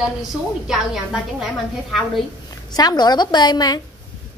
lên đi xuống đi chơi nhà người ta chẳng lẽ mang thể thao đi? Sao không lựa là búp bê mà?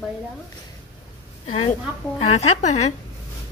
Bê đó. À, thấp quá. à thấp rồi hả?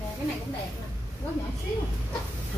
Nè cái này cũng đẹp nè. Góc nhỏ xíu.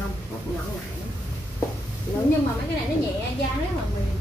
Không nó nhỏ ngại lắm. Nhưng mà mấy cái này nó nhẹ da nó rất là mềm.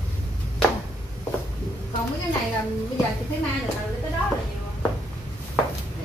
Còn mấy cái này là bây giờ chị thấy mai được từ tới đó là nhiều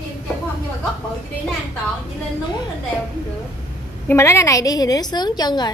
em chơi không nhưng mà gốc bự chị đi nó an toàn chị lên núi lên đèo cũng được. Nhưng mà lấy cái này đi thì nó sướng chân rồi.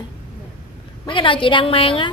Mấy cái đôi chị đang mang á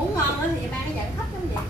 muốn ngon nữa thì mang cái dạng thấp giống vậy.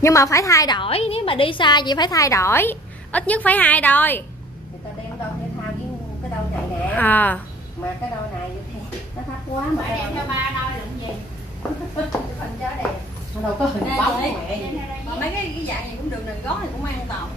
Nhưng mà phải thay đổi nếu mà đi xa chị phải thay đổi. Ít nhất phải hai đôi. Người ta đem đôi thể thao với cái đôi này nè. À. Mà cái đôi này thì nó thấp quá mà. Phải đem theo ba đôi làm gì? Đẹp nó đâu có hình bóng mẹ mà. mấy cái, cái dạng gì cũng được nền gót thì cũng an toàn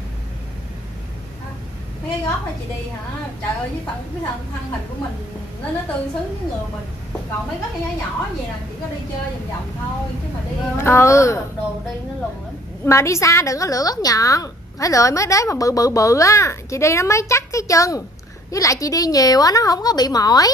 mấy cái gót đó chị đi hả? Trời ơi với phần cái thân thân hình của mình nó nó tương xứng với người mình. Còn mấy gót nhỏ nhỏ vậy là chỉ có đi chơi vòng vòng thôi chứ mà đi Ừ. đồ đi nó lùng lắm. Mà đi xa đừng có lựa gốc nhọn. Phải lựa mấy đế mà bự bự bự á. Chị đi nó mới chắc cái chân. Với lại chị đi nhiều á nó không có bị mỏi.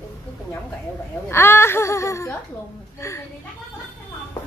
Cứ cứ nhõng quẹo quẹo vậy. À. đó, chết luôn. Đi, đi, đi lắc lắc cái mông.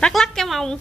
Lắc lắc cái mông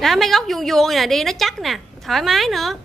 đó mấy gốc vuông vuông nè đi nó chắc nè. Thoải mái nữa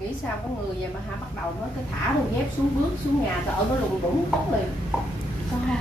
nghĩ sao có người vậy mà hả? Bắt đầu nó cái thả đồ dép xuống bước xuống nhà sợ nó lùng đủng tốt liền.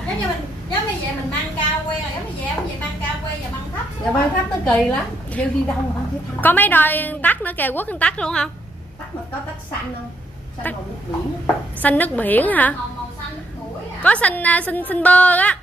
Giống như mình giống như vậy mình mang cao quen rồi giống như vậy giống như vậy mang cao quen và mang thấp nhà bay thấp nó kỳ lắm. Như đi đâu mà không thể thao có mấy đôi tắt nữa kìa quất tắt luôn không? Tắt mà có tắt xanh không? Xanh màu nước biển. Xanh nước biển hả? Màu màu xanh mũi à. Có xanh à, xanh xanh bơ á.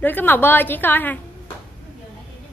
Đưa cái màu bơ chỉ coi ha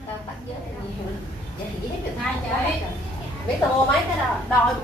tắt với nhiều. Vậy thì dép được hai hai trời biết tao mua mấy cái đó đôi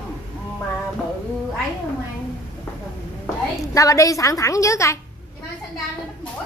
mà bự ấy không ăn để đâu mà đi thẳng thẳng dưới coi. Chị mang xanh đa lên bắt mũi.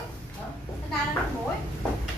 Xanh đa lên bắt mũi.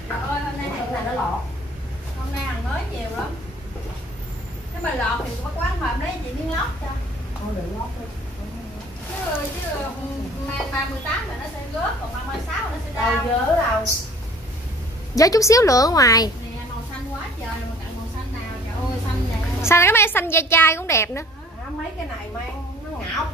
Trời ơi hôm nay cái này nó lọt. Hôm nay hàng mới nhiều lắm. Nếu mà lọt thì bắt quán hợp đấy chị miếng lót cho. Thôi đừng lót đi chứ chứ mang ba mươi tám là nó sẽ gớt còn ba mươi sáu nó sẽ đâu đau. nhớ đâu với chút xíu lửa ở ngoài nè màu xanh quá trời mà cặn màu xanh nào trời ơi xanh cái mấy xanh da chai cũng đẹp nữa? À, mấy cái này mang nó ngạo.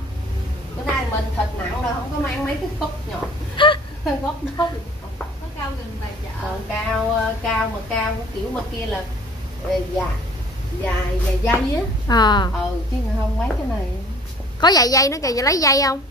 Bữa nay mình thịt nặng rồi không có mang mấy cái khúc nhỏ. Gốc đó. Nó cao gần vài chợ còn cao ờ, cao mà cao kiểu mà kia là ờ, dài dài dài dây á. Ờ. Ừ chứ không mấy cái này. Có vài dây nữa kìa vậy lấy dây không?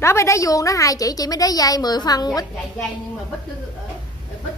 Đó mấy đế vuông đó hai chị chị mới đế dây 10 phân dài, quýt. dài dây nhưng mà bích ờ, bích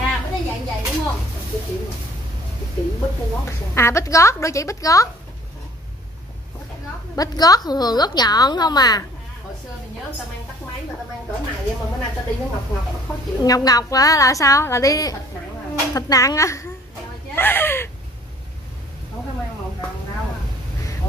à mới nó dạng dày đúng không à bích gót đôi chị bích gót. Cái gót thường thường gót nhọn không à? Hồi xưa mình nhớ tao mang tắt máy mà tao mang cỡ này nhưng mà bữa nay tao đi nó ngọc ngọc khó chịu. Ngọc ngọc á là sao? Là đi thịt nặng à. thịt nặng á. Không có mang màu hồng đâu.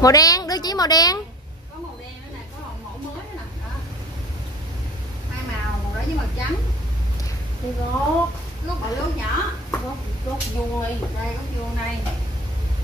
Màu đen đưa chỉ màu đen. Có màu đen nữa nè có màu mẫu mới nữa nè. Đó. Hai màu màu đó với màu trắng. Cái gót. Gốc bự gốc nhỏ gót gót vuông đi đây gốc vuông này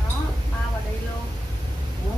đó bao vào đi luôn. Nó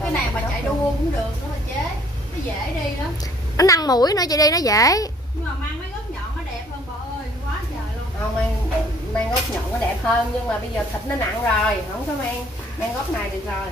cái này mà chạy đua cũng được đó mà chế. Nó dễ đi lắm. Nó nâng mũi nữa chị đi nó dễ. Nhưng mà mang mấy gốc nhọn nó đẹp hơn bà ơi quá trời luôn. Không mang mang gốc nhọn nó đẹp hơn nhưng mà bây giờ thịt nó nặng rồi. Không có mang mang gốc này được rồi.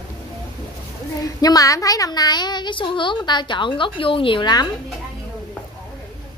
Nhưng mà em thấy năm nay á, cái xu hướng người ta chọn gốc vuông nhiều lắm Em đi ai đi đường ổ đỉ luôn.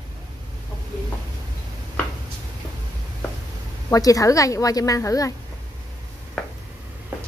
Cục gì? Qua chị thử coi qua chị mang thử coi.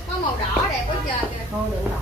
Có màu đỏ đẹp quá trời kìa. Thôi đừng đỏ.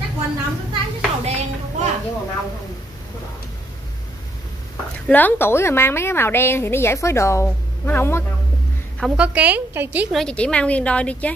Chắc quanh năm nó tán cái màu đen không quá. Với màu nâu thôi. Lớn tuổi mà mang mấy cái màu đen thì nó dễ phối đồ. Nó không có không có kén cho chiếc nữa chị chỉ mang nguyên đôi đi chứ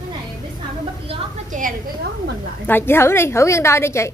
cái này biết sao nó bắt cái gót nó che được cái gót của mình lại. Rồi chị thử đi thử nguyên đôi đi chị.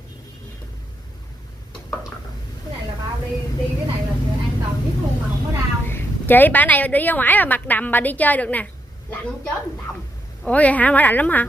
Cái này là bao đi đi cái này là an toàn nhất luôn mà không có đau. Chị bạn này đi ra ngoài mà mặc đầm bà đi chơi được nè. Lạnh chết đầm. Ủa vậy hả? Mở lạnh lắm hả?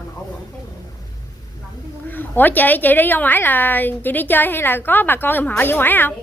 Ủa chị chị đi ra ngoài là chị đi chơi hay là có bà con dòng họ ở ngoài không?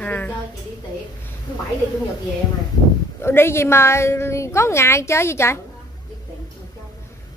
À. Đi chơi chị đi tiệc. Thứ bảy đi chủ nhật về mà. Đi gì mà có ngày chơi gì trời?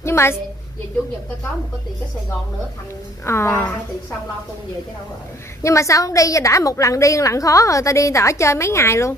Nhưng mà về chủ nhật tôi có một cái tiệc ở Sài Gòn nữa thành Ờ. ra ăn tiệc xong lo tuần về chứ đâu ở. Nhưng mà sao không đi? Đã một lần đi lần khó rồi ta đi ta ở chơi mấy ngày luôn.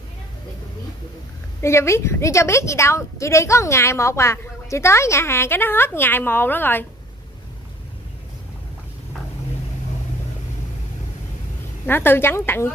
Đi. cho biết đi cho biết gì đâu. Chị đi có một ngày một à. Chị tới nhà hàng cái nó hết ngày một đó rồi. Nó tư trắng đó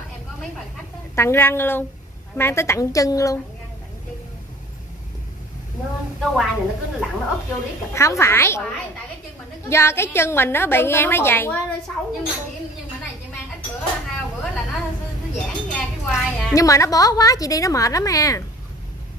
tận răng luôn mang tới tận chân luôn tặng răng tặng chân nó cái này nó cứ lặn nó úp vô lý cả Không phải. phải. Tại cái chân mình nó có do cái chân mình nó bị ngang nó dày quá, nó xấu. Nhưng mà chị nhưng mà này chị mang ít bữa hai bữa là nó nó giãn ra cái quai à. Nhưng mà nó bó quá chị đi nó mệt lắm ha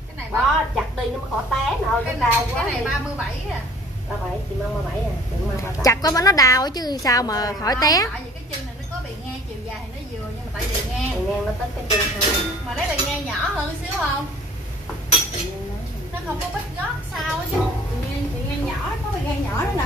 cái này ba đó chặt đi nó mới khỏi té thôi cái cái này quá cái này ba mươi bảy à. Ba bảy chị mang ba bảy à. Đừng mang ba chặt quá nó đau chứ sao mà khỏi té. tại vì cái chân này nó có bị ngang chiều dài thì nó vừa nhưng mà tại vì ngang. Chị ngang nó tới cái chân hai. Mà lấy bị ngang nhỏ hơn xíu không Chị ngang nó nó không có bít gót sao chứ. Chị ngang nhỏ có bị ngang nhỏ đó nè.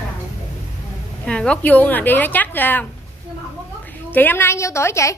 À, gót vuông là đi nó chắc ra không? Nhưng mà không có gót vuông. Chị năm nay nhiêu tuổi chị?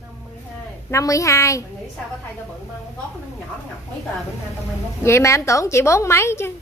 52 52 Mình nghĩ sao có thay cho bự mà nó gót nó nhỏ nó ngọc mấy tờ bữa nay tao mang gót vậy mà em tưởng chị bốn mấy chứ.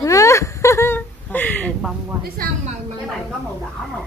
Có màu đỏ không?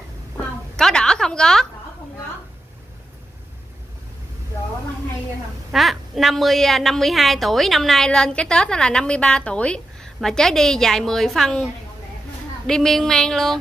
Có đỏ không gót đỏ không có rồi nó hay ra không đó 50 à, 52 tuổi. Năm nay lên cái Tết đó là 53 tuổi. Mà chế đi dài 10 phân. Đi miên man luôn.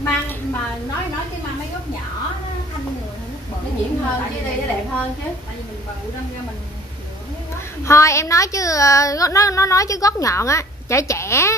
Mang mà nói nói chứ mang mấy góc nhỏ nó thanh người bự. Nó nhiễm hơn chứ đi nó đẹp hơn chứ. tại vì mình bự đâm ra mình thôi em nói chứ ờ, nó nó nói chứ gót nhọn á trẻ trẻ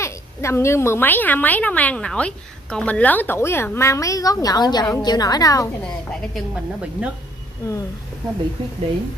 tầm như mười mấy hai mấy nó mang nổi còn mình lớn tuổi à mang mấy gót nhọn giờ không chịu nổi đâu. Cái này, Tại cái chân mình nó bị nứt. Ừ. Nó bị khuyết điểm.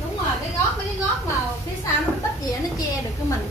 Đúng rồi cái gót mấy cái gót mà phía sau nó tích gì nó che được cái mình.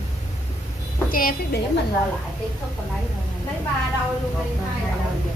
Che phía Để điểm mình. Lo lại cái thúc còn lấy rồi lấy ba đôi luôn đi hai đôi.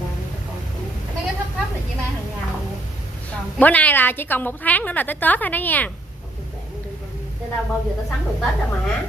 mấy cái thấp thấp thì chị mang hàng ngày. Còn bữa nay là chỉ còn một tháng nữa là tới tết thôi đó nha. Thế đâu bao giờ tao sắm đồ Tết đâu mà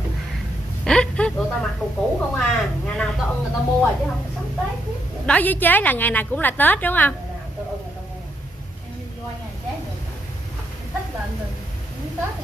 Tụi tao mặc đồ cũ không à. Ngày nào tao ưng người tao mua chứ không sắm Tết hết đối với chế là ngày nào cũng là tết đúng không?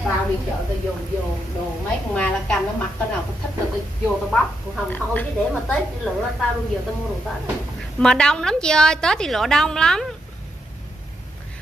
Vào đi chợ tao vô vô đồ mấy con ma là canh nó mặc cái nào tao thích rồi tao vô tao bóc. Không thôi chứ để mà Tết đi lựa tao luôn giờ tao mua đồ Tết mà đông lắm chị ơi tết thì lựa đông lắm.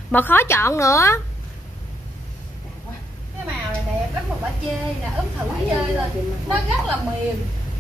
Mà khó chọn nữa rất là bả chê nè ướm thử chơi rồi mặc nó rất là mềm.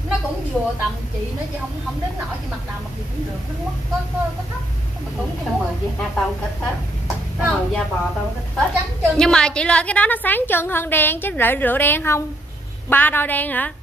Nó cũng vừa tầm chị nữa chứ không không đến nỗi chị mặc đầm mặc gì cũng được. Nó mất có có có thấp mà cũng không màu da tao không thích hết. Màu da bò tao không thích hết. Trắng chân. Nhưng mà chị lên cái đó nó sáng chân hơn đen chứ lựa lựa đen không? Ba đôi đen hả?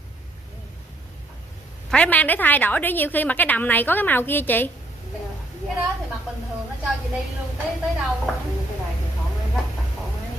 Phải mang để thay đổi để nhiều khi mà cái đầm này có cái màu kia chị. Cái đó thì mặc bình thường nó cho chị đi luôn tới tới đâu. luôn á. cái này thì thoải mái rất là thoải mái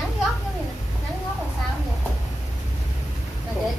nhắn gót giống như nhắn gót làm sao vậy? Nè chị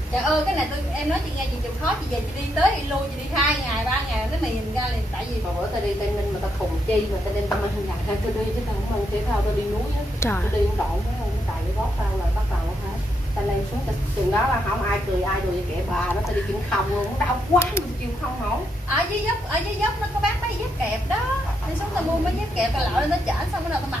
trời ơi cái này tôi em nói chị nghe chị chịu khó chị về chị đi tới đi lui chị đi hai ngày ba ngày nó mềm ra liền tại vì mà bữa tao đi tây ninh mà tao khùng chi mà tao đem tao mang dài ra tao đi chứ tao không mang thể thao tao đi núi á. Tao đi không đoạn phải không tại cái gót tao là bắt đầu nó hết. Tao leo xuống tao chừng đó là không ai cười ai đùi kệ bà nó tao đi kiếm không luôn nó đau quá mình chịu không nổi. Ở dưới dốc ở dưới dốc nó có bán mấy dép kẹp đó đi xuống tao mua mấy dép kẹp tao lội nó chở xong bắt đầu tao mặc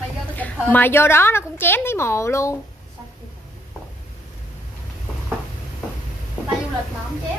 lại vô tao chụp hình. Mà vô đó nó cũng chém thấy mồ luôn. Ta du lịch mà không thấy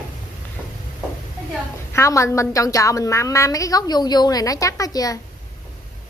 chưa? Không mình mình tròn tròn mình mà mang mấy cái gốc vu vu này nó chắc chị ơi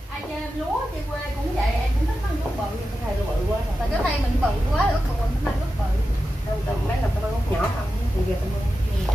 ai chơi lúa chơi quê cũng vậy em cũng thích mang gốc bự. Cái thay nó bự quá tại cái thay mình bự quá lúc còn mình mang gốc bự. Đâu đâu mấy lần tao mang gốc nhỏ không? Thì giờ tao mang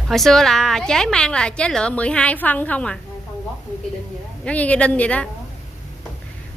hồi xưa là chế mang là chế lựa 12 phân không à? hai phân gót như cây đinh vậy. đó giống như cái đinh vậy đó.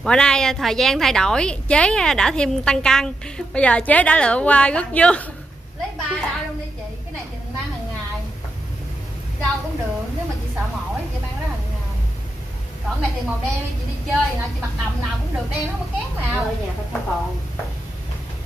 Bữa nay à, thời gian thay đổi chế à, đã thêm tăng cân. Bây giờ chế đã lựa qua gốc vuông. lấy ba đôi luôn đi chị cái này thì mình mang hàng ngày. Đâu cũng được nếu mà chị sợ mỏi chị mang đó hàng ngày. Còn này thì màu đen đi chị đi chơi hả? Chị mặc đầm nào cũng được đen nó không có kén nào. Ở nhà không còn.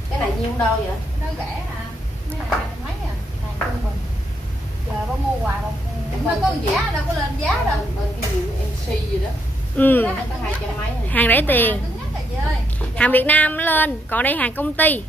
Cái này nhiêu đâu vậy? Nó rẻ à. Mấy hai mấy à hàng trung bình. Giờ có mua hoài một nó có giá đâu có lên giá đâu. Bên cái nhiều mc gì đó. Ừ. nó có hai trăm mấy này. hàng rẻ tiền. Hàng Việt Nam lên còn đây hàng công ty.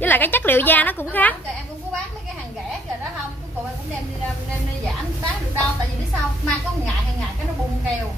Với lại cái chất liệu da nó cũng khác. em cũng có bán mấy cái hàng rẻ rồi đó không cuối cùng em cũng đem đi đem đi giảm bán được đâu tại vì biết sao mang có một ngày hai ngày cái nó bung keo.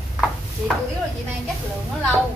Chị chủ yếu là chị mang chất lượng nó lâu.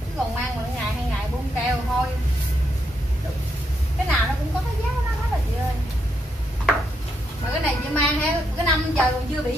Chứ còn mang một ngày hai ngày bung keo thôi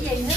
gì nữa.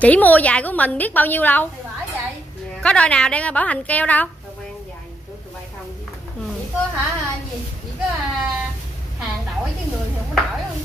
Chỉ mua giày của mình biết bao nhiêu đâu. Thì bởi vậy. Nha, có đôi nào đem bảo hành keo đâu? Tao mang dài tụi bay không chứ ừ. chỉ có hả gì chỉ có à, hàng đổi chứ người thì không có đổi không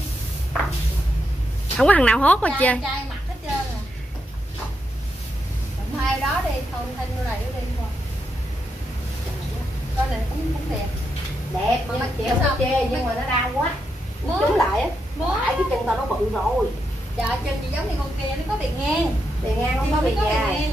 không có thằng nào hốt hết trai, trơn trai mặc hết trơn à. Đụng hai đó đi không thêm vô này đi thôi con này cũng cũng đẹp. Đẹp nhưng mà chị không chê nhưng mà nó đau quá nó Mới- trúng lại á mới phải cái chân tao nó bự rồi. Dạ chân chị giống như con kia nó có bề ngang. Bề ngang không Chị có bề dài. ngang.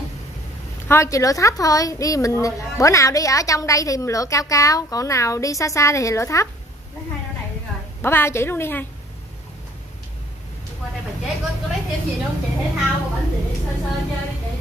Thôi chị lựa thấp thôi. Đi mình lại. bữa nào đi ở trong đây thì mình lựa cao cao. Còn nào đi xa xa thì lựa thấp lấy hai đôi này rồi. Bỏ bao chỉ luôn đi hai. Qua đây bà chế có có lấy thêm gì đâu không chị thể thao mà bánh chị sơ sơ chơi đi chị.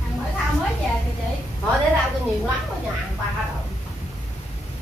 Thằng thể thao mới về kìa chị. Thôi để ra tôi nhiều lắm ở nhà ăn ba rồi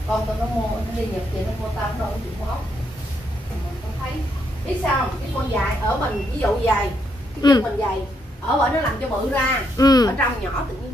con tôi nó mua nó đi nhập chị nó mua tao nó đâu chịu máu con thấy biết sao không? Cái con dài. Ở mình ví dụ dài cái chân Ừ. mình dài ở bển nó làm cho bự ra. Ừ. Ở trong nhỏ tự nhiên.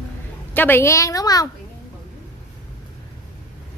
Cho bì ngang đúng không? Bị ngang bự.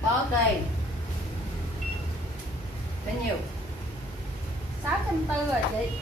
Ok bao nhiêu sáu trăm tư rồi chị